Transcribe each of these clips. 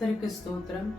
கர்த்தருக்கு ஸ்தோத்திரம்.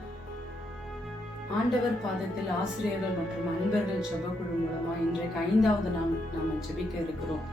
ஆண்டவர் பாதத்தில் ஆசிரியர்கள் மற்றும் அன்பர்கள் ஜெபக்குழு மூலமா இன்றைக்கு ஐந்தாவது நாம் நாம் ஜெபிக்க இருக்கிறோம்.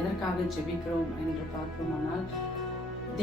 எதற்காக ஜெபிக்கிறோம் என்று பார்ப்போமானால்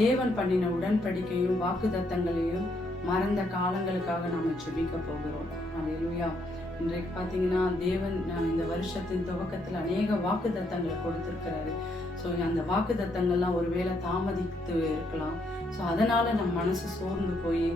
தேவன் பண்ணின உடன்படிக்கையும் வாக்குதத்தங்களையும் மறந்த காலங்களுக்காக நாம ஜெபிக்க போகிறோம். அல்லேலூயா இன்றைக்கு பார்த்தீங்கன்னா தேவன் இந்த வருஷத்தின் துவக்கத்தில் அநேக வாக்குத்தத்தங்களை கொடுத்துருக்கிறாரு. ஸோ அந்த வாக்கு தத்தங்கள்லாம் ஒருவேளை தாமதித்து இருக்கலாம். ஸோ அதனால் நம்ம மனசு சோர்ந்து போய்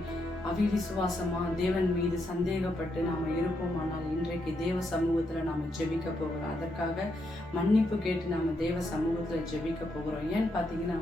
அவிவிசுவாசமாக தேவன் மீது சந்தேகப்பட்டு நாம இருப்போமானால் இன்றைக்கு தேவ சமூகத்தில் நாம் ஜெபிக்க போகிறோம். அதற்காக மன்னிப்பு கேட்டு நாம தேவ சமூகத்தில் ஜெபிக்க போகிறோம். ஏன்னு பார்த்தீங்கன்னா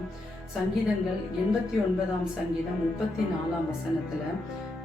சங்கீதங்கள் எண்பத்தி ஒன்பதாம் சங்கீதம் முப்பத்தி நாலாம் வசனத்தில்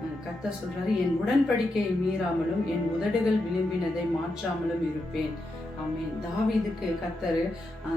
கத்த கர்த்தர் சொல்றாரு என் உடன்படிக்கையை மீறாமலும் என் உதடுகள் விளிம்பினதை மாற்றாமலும் இருப்பேன். ஆமென். தாவீதுக்கு கத்தரு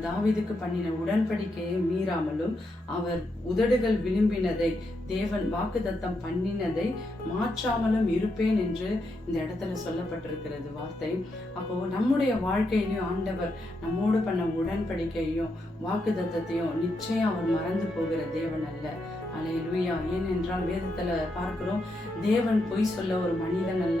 தாவிதுக்கு பண்ணின உடன்படிக்கையை மீறாமலும் அவர் உதடுகள் விளிம்பினதை தேவன் வாக்குதத்தம் பண்ணினதை மாற்றாமலும் இருப்பேன் என்று இந்த இடத்துல சொல்லப்பட்டிருக்கிறது வார்த்தை. அப்போ நம்முடைய வாழ்க்கையிலையும் ஆண்டவர் நம்மோடு பண்ண உடன்படிக்கையும் வாக்குத்தத்தத்தையும் நிச்சயம் அவர் மறந்து போகிற தேவன் அல்ல. அலையலுயா ஏனென்றால் வேதத்தில் பார்க்கிறோம் தேவன் பொய் சொல்ல ஒரு மனிதன் அல்ல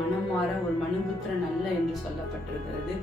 மனம் மாற ஒரு மனுபுத்திரன் அல்ல என்று சொல்லப்பட்டிருக்கிறது.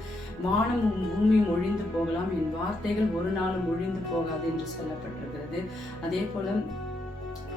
வானமும் பூமியும் ஒழிந்து போகலாம் என் வார்த்தைகள் ஒரு நாளும் ஒழிந்து போகாது என்று சொல்லப்பட்டிருக்கிறது. அதே போல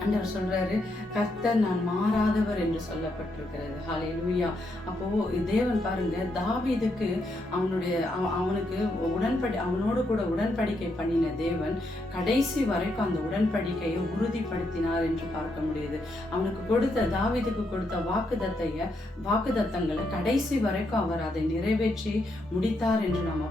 ஆண்டவர் சொல்றாரு கர்த்தர் நான் மாறாதவர் என்று சொல்லப்பட்டிருக்கிறது. ஹalleluya அப்போ தேவன் பாருங்க தாவீதுக்கு அவனுடைய அவ- அவனுக்கு உடன்படி அவனோடு கூட உடன்படிக்கை பண்ணின தேவன் கடைசி வரைக்கும் அந்த உடன்படிக்கையை உறுதிப்படுத்தினார் என்று பார்க்க முடியுது. அவனுக்கு கொடுத்த தாவீதுக்கு கொடுத்த வாக்குதத்தைய வாக்குதத்தங்களை கடைசி வரைக்கும் அவர் அதை நிறைவேற்றி முடித்தார் என்று நாம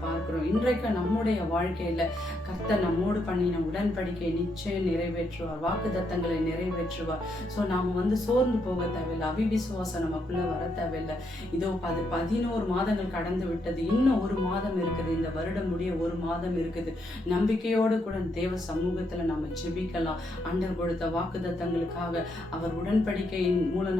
பார்க்கிறோம். இன்றைக்கு நம்முடைய வாழ்க்கையில கர்த்தர் நம்மோடு பண்ணின உடன்படிக்கை நிச்சயம் நிறைவேற்றுவார். வாக்குதத்தங்களை நிறைவேற்றுவார் ஸோ நாம் வந்து சோர்ந்து போக தேவையில்லை. அவிவிசுவாசம் நமக்குள்ள வர தேவையில்லை. இதோ பது பதினோரு மாதங்கள் கடந்து விட்டது. இன்னும் ஒரு மாதம் இருக்குது. இந்த வருடம் முடிய ஒரு மாதம் இருக்குது. நம்பிக்கையோடு கூட தேவ சமூகத்துல நம்ம ஜெபிக்கலாம். அண்டர் கொடுத்த வாக்குதத்தங்களுக்காக அவர் உடன்படிக்கையின் மூலம்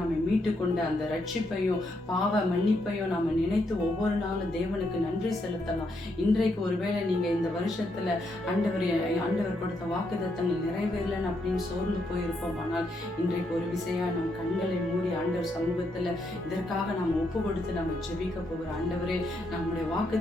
நம்மை மீட்டு கொண்ட அந்த ரட்சிப்பையும் பாவ மன்னிப்பையும் நாம நினைத்து ஒவ்வொரு நாளும் தேவனுக்கு நன்றி செலுத்தலாம். இன்றைக்கு ஒருவேளை நீங்க இந்த வருஷத்துல ஆண்டவர் ஆண்டவர் கொடுத்த வாக்குதத்தங்கள் நிறைவேறலன்னு அப்படின்னு சோர்ந்து போயிருப்போம். ஆனால் இன்றைக்கு ஒரு விசையா நம் கண்களை மூ ஆண்டவர் சமூகத்துல இதற்காக நாம் ஒப்பு கொடுத்து நம்ம ஜெபிக்க போகிறோம் ஆண்டவரே நம்முடைய வாக்கு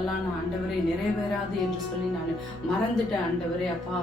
எல்லாம் நான் ஆண்டவரே நிறைவேறாது என்று சொல்லி நான் மறந்துட்டேன் ஆண்டவரே. அப்பா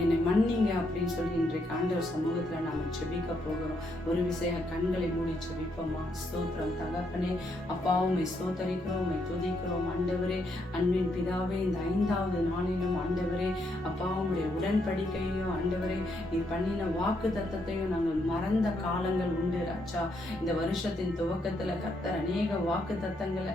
என்னை மன்னிங்க அப்படின்னு சொல்லி இன்றைக்கு ஆண்டவர் சமூகத்துல நாம ஜெபிக்க போகிறோம். ஒரு விசையா கண்களை மூடி ஜெபிப்போமா? ஸ்தோத்திரம். தகப்பனே அப்பா உண்மை ஸ்தோத்தரிக்கிறோம் உண்மை துதிக்கிறோம் ஆண்டவரே. அன்பின் பிதாவே இந்த ஐந்தாவது நாளிலும் ஆண்டவரே அப்பா உங்களுடைய உடன்படிக்கையும் ஆண்டவரே நீ பண்ணின வாக்கு தத்தத்தையும் நாங்கள் மறந்த காலங்கள் உண்டு ராஜா. இந்த வருஷத்தின் துவக்கத்துல கர்த்தர் அநேக வாக்கு தத்தங்களை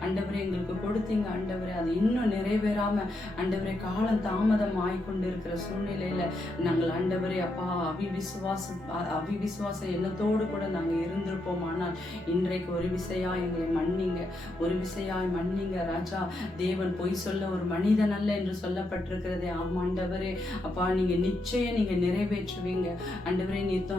அண்டவரே எங்களுக்கு கொடுத்தீங்க. ஆண்டவரே அது இன்னும் நிறைவேறாம ஆண்டவரே காலம் தாமதம் ஆயிக்கொண்டு இருக்கிற சூழ்நிலையில நாங்கள் ஆண்டவரே அப்பா அவிவிசுவாசம் அ- அவிவிசுவாச எண்ணத்தோடு கூட நாங்க இருந்திருப்போம். ஆனால் இன்றைக்கு ஒரு விசையா எங்களை மன்னிங்க. ஒரு விசையாய் மன்னிங்க ராஜா. தேவன் பொய் சொல்ல ஒரு மனிதன் அல்ல என்று சொல்லப்பட்டிருக்கிறதே. ஆமாண்டவரே அப்பா நீங்க நிச்சயம் நீங்க நிறைவேற்றுவீங்க. ஆண்டவரே நீ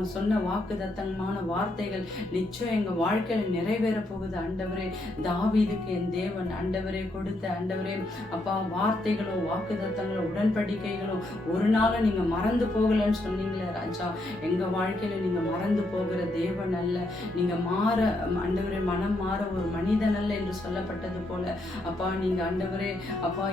சொன்ன வாக்கு தத்தமான வார்த்தைகள் நிச்சயம் எங்க வாழ்க்கையில நிறைவேற போகுது. ஆண்டவரே தாவீதுக்கு என் தேவன் ஆண்டவரே கொடுத்த ஆண்டவரே அப்பா வார்த்தைகளும் வாக்குதத்தங்களோ உடன்படிக்கைகளும் ஒரு நாளும் நீங்க மறந்து போகலன்னு சொன்னீங்களே ராஜா. எங்க வாழ்க்கையில நீங்க மறந்து போகிற தேவன் அல்ல. நீங்க மாற ஆண்டவரே மனம் மாற ஒரு மனிதன் அல்ல என்று சொல்லப்பட்டது போல. அப்பா நீங்க ஆண்டவரே அப்பா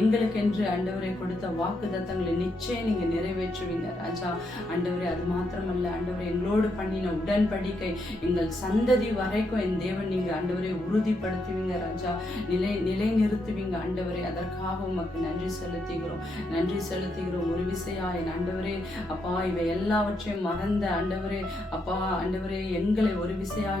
எங்களுக்கென்று ஆண்டவரே கொடுத்த வாக்குதத்தங்களை நிச்சயம் நீங்க நிறைவேற்றுவீங்க ராஜா. ஆண்டவரே அது மாத்திரமல்ல. ஆண்டவரே எங்களோடு பண்ணின உடன்படிக்கை எங்கள் சந்ததி வரைக்கும் என் தேவன் நீங்க ஆண்டவரை உறுதிப்படுத்துவீங்க ராஜா. நிலை நிலைநிறுத்துவீங்க ஆண்டவரை. அதற்காக உமக்கு நன்றி செலுத்துகிறோம். நன்றி செலுத்துகிறோம். ஒரு விசையா என் ஆண்டவரே. அப்பா இவை எல்லாவற்றையும் மறந்த ஆண்டவரே. அப்பா ஆண்டவரே எங்களை ஒரு விசையாக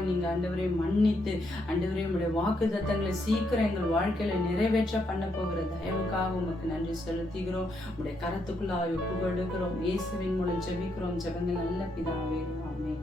நீங்க ஆண்டவரை மன்னித்து ஆண்டவரே உங்களுடைய வாக்கு தத்தங்களை சீக்கிரம் எங்கள் வாழ்க்கையில நிறைவேற்ற பண்ண போகிற தயவுக்காக உமக்கு நன்றி செலுத்துகிறோம். உங்களுடைய கரத்துக்குள்ளாய் ஒப்பு கொடுக்கிறோம் இயேசுவின் மூலம் ஜெபிக்கிறோம். ஜெபங்கள் நல்ல பிதாவே. ஆமே